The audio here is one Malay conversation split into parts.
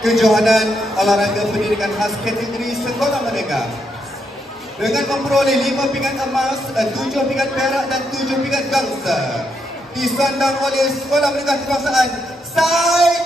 Kejohanan olahraga pendidikan khas kategori sekolah menengah dengan memperoleh 5 pingat emas, 7 pingat perak dan 7 pingat gangsa disandang oleh sekolah menengah kebangsaan Said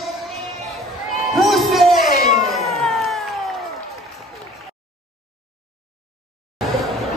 Hussein.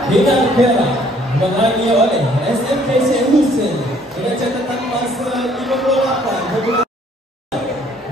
Pingat perak menghani oleh SMK Syed Hussein dengan catatan masa 58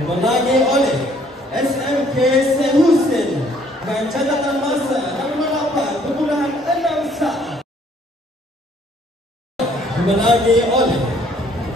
menangani oleh SMK Syed Hussein dengan catatan masa 68.6 saat menangani oleh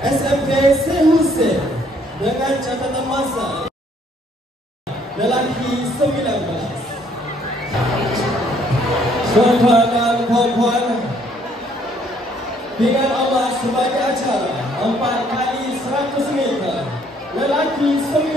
SMK Syed Hussein dengan catatan masa lelaki 19 Tuan-tuan dan puan-puan Dengan acara Empat kali 100 meter Lelaki 19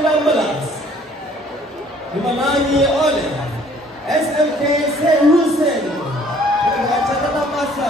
Dimenangi oleh SMK Syed Hussein Dengan catatan masa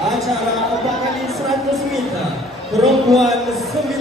Acara empat kali 100 meter Perempuan 19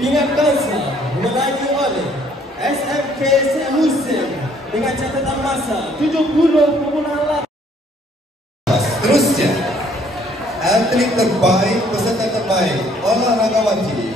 Pingat gangsa Dimenangi oleh SMK Syed Hussein dengan catatan masa 70.8 terbaik, peserta terbaik olahragawati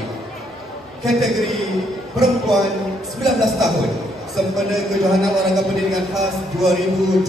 kategori perempuan 19 tahun sempena kejohanan olahraga pendidikan khas 2024.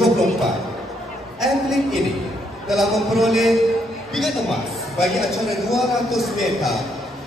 Atlet ini telah memperoleh pingat emas bagi acara 200 meter,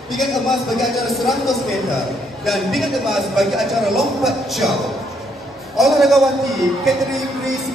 pingat emas bagi acara 100 meter dan pingat emas bagi acara lompat jauh. Olahragawati kategori 19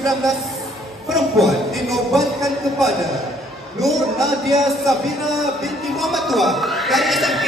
perempuan dinobatkan kepada Nur Nadia Sabina binti Muhammad Tua dari SMK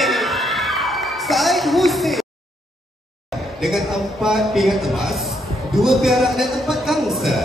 Said Hussein. Dengan empat pingat emas, dua perak dan empat gangsa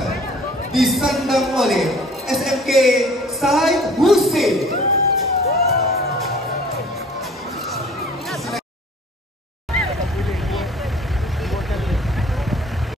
disandang oleh SMK Said Hussein